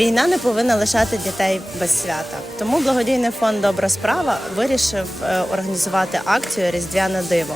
Війна не повинна лишати дітей без свята. Тому благодійний фонд Добра справа вирішив е, організувати акцію Різдвяне диво.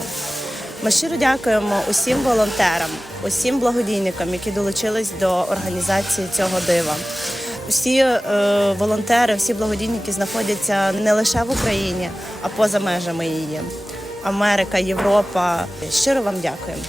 Ми щиро дякуємо усім волонтерам, усім благодійникам, які долучились до організації цього дива. Всі е, волонтери, всі благодійники знаходяться не лише в Україні, а поза межами її. Америка, Європа. Щиро вам дякуємо.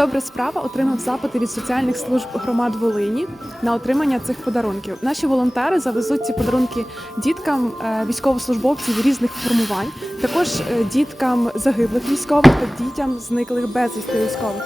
Добра справа отримав запити від соціальних служб громад Волині на отримання цих подарунків. Наші волонтери завезуть ці подарунки діткам е, військовослужбовців різних формувань, також е, діткам загиблих військових та дітям зниклих безвісти військових.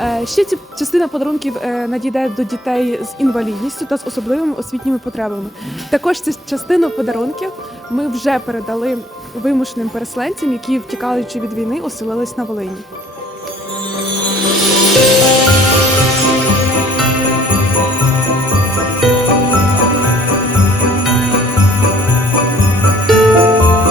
Е, Ще ці частина подарунків надійде до дітей з інвалідністю та з особливими освітніми потребами. Також цю частину подарунків ми вже передали вимушеним переселенцям, які втікаючи від війни, оселились на Волині.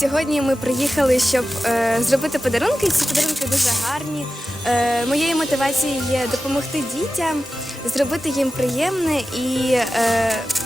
Сьогодні ми приїхали, щоб е, зробити подарунки. Ці подарунки дуже гарні. Е, моєю мотивацією є допомогти дітям, зробити їм приємне і е,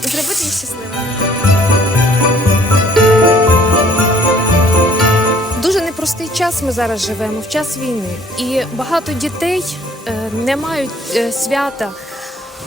зробити їх щасливими. Час ми зараз живемо в час війни, і багато дітей е, не мають е, свята,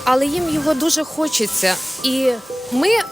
але їм його дуже хочеться. І ми, е,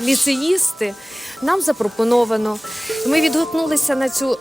ліцеїсти, нам запропоновано. Ми відгукнулися на цю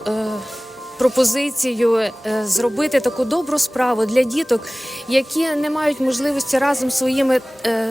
пропозицію зробити таку добру справу для діток, які не мають можливості разом своїми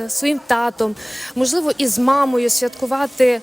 своїм татом, можливо, із мамою святкувати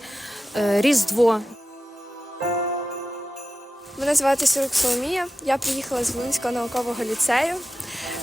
Різдво. Мене звати Сирук Соломія. Я приїхала з Волинського наукового ліцею.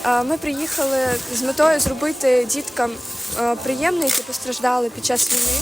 Е, Ми приїхали з метою зробити діткам е, приємне, які постраждали під час війни.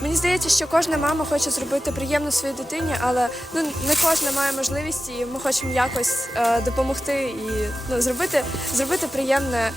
Мені здається, що кожна мама хоче зробити приємно своїй дитині, але ну не кожна має можливість, і ми хочемо якось е, допомогти і ну, зробити, зробити приємне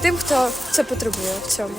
тим, хто це потребує в цьому.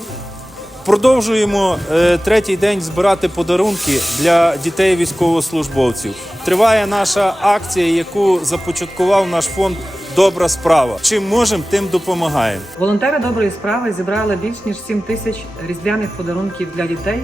Продовжуємо е, третій день збирати подарунки для дітей військовослужбовців. Триває наша акція, яку започаткував наш фонд Добра справа. Чим можемо, тим допомагаємо. Волонтери доброї справи зібрали більш ніж 7 тисяч різдвяних подарунків для дітей,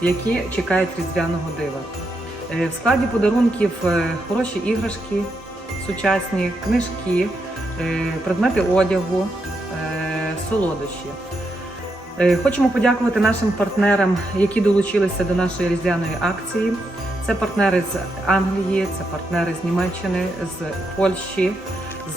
які чекають різдвяного дива. Е, В складі подарунків е, хороші іграшки, сучасні книжки, е, предмети одягу, солодощі. Е, Хочемо подякувати нашим партнерам, які долучилися до нашої різдвяної акції. Це партнери з Англії, це партнери з Німеччини, з Польщі,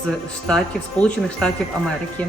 з Штатів, Сполучених Штатів Америки.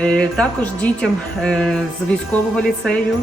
Е, Також дітям е, з військового ліцею,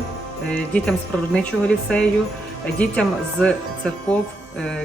дітям з природничого ліцею, дітям з церков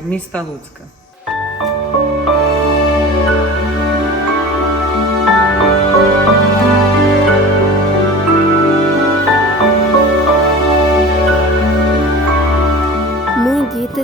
міста Луцька.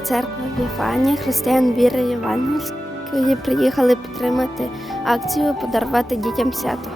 Церкви Віфанія, християн віри Євангельської, приїхали підтримати акцію подарувати дітям свято.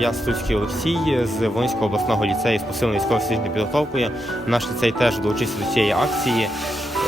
Я Стуцький Олексій з Волинського обласного ліцею з посиленою військово-фізичною підготовкою. Наш ліцей теж долучився до цієї акції.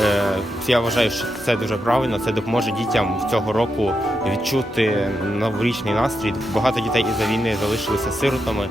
Е, Я вважаю, що це дуже правильно. Це допоможе дітям цього року відчути новорічний настрій. Багато дітей із-за війни залишилися сиротами.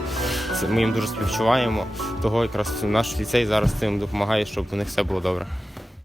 Ми їм дуже співчуваємо. Того якраз наш ліцей зараз цим допомагає, щоб у них все було добре.